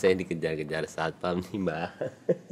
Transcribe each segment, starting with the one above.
Saya dikejar-kejar satpam nih mbak.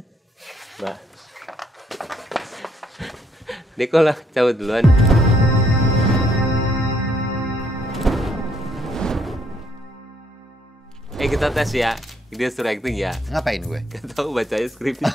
mbak. Deko lah cabut duluan. Eh kita tes ya. Dia suruh acting ya. Ngapain gue? Gak tahu bacanya skripnya.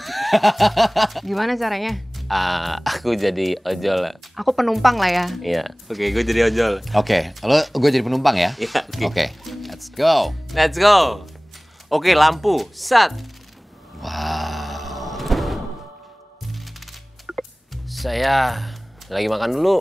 Gimana caranya? Ah, aku jadi ojol. Aku penumpang lah ya. Iya. Oke, gue jadi ojol. Oke, lo gue jadi penumpang ya? Iya, oke. Oke, let's go. Let's go. Oke, lampu. Sat. Wow. Saya lagi makan dulu.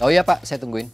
Oh iya pak, saya tungguin.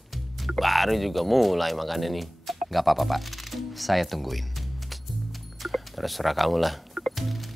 Baru juga mulai makan ini. Gak apa-apa pak, saya tungguin. Terserah kamu lah.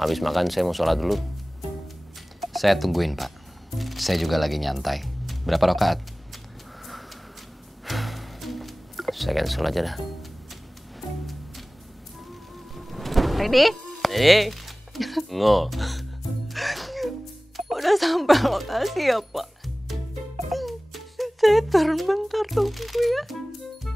Habis makan saya mau sholat dulu. Saya tungguin pak. Saya juga lagi nyantai. Berapa rakaat? Saya cancel aja dah. Ready? Eh, ngo. Udah sampai lokasi ya, Pak. Saya turun bentar tunggu ya.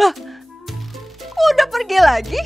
Lah, kok udah pergi lagi?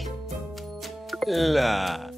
Lah,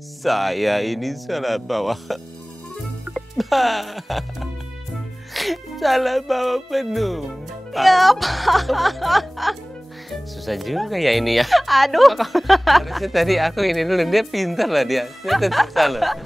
saya ini salah bawa. salah bawa penumpang. Ya, Pak. Susah juga ya ini ya. Aduh. Harusnya tadi aku ini dulu, dia pintar lah dia. Dia tetap salah.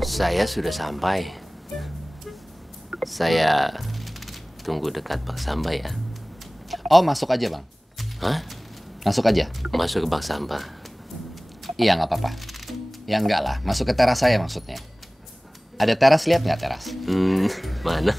Saya sudah sampai. Saya tunggu dekat bak sampah ya. Oh masuk aja bang. Hah? Masuk aja. Masuk ke bak sampah. Iya nggak apa-apa. Ya enggak lah, masuk ke teras saya maksudnya. Ada teras, lihat nggak teras? Hmm, mana?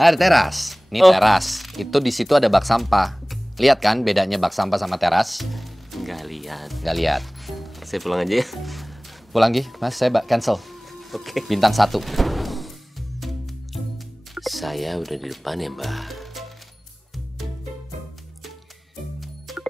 Ada teras. Ini Oh. teras. Itu di situ ada bak sampah. Lihat kan bedanya bak sampah sama teras? Nggak lihat. Nggak lihat. Saya pulang aja ya. Pulang Gi, mas saya bak cancel. Oke. Bintang satu. Saya udah di depan ya, Mbak.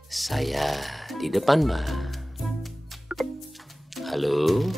Saya di depan, Mbak. Halo?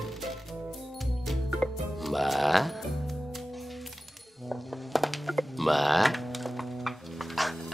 Mbak?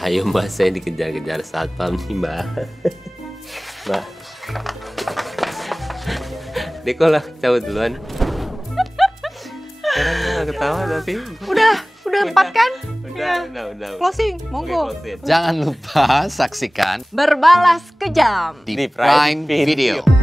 Ayo, Mbak, saya dikejar-kejar satpam nih, Mbak. Mbak. Deko lah, cabut duluan. Sekarang gue gak ketawa tapi Udah, udah empat kan? Udah, Ya. udah, udah. Closing, Oke, monggo. close it. Jangan lupa saksikan Berbalas kejam. di Di Prime Prime Video. Video.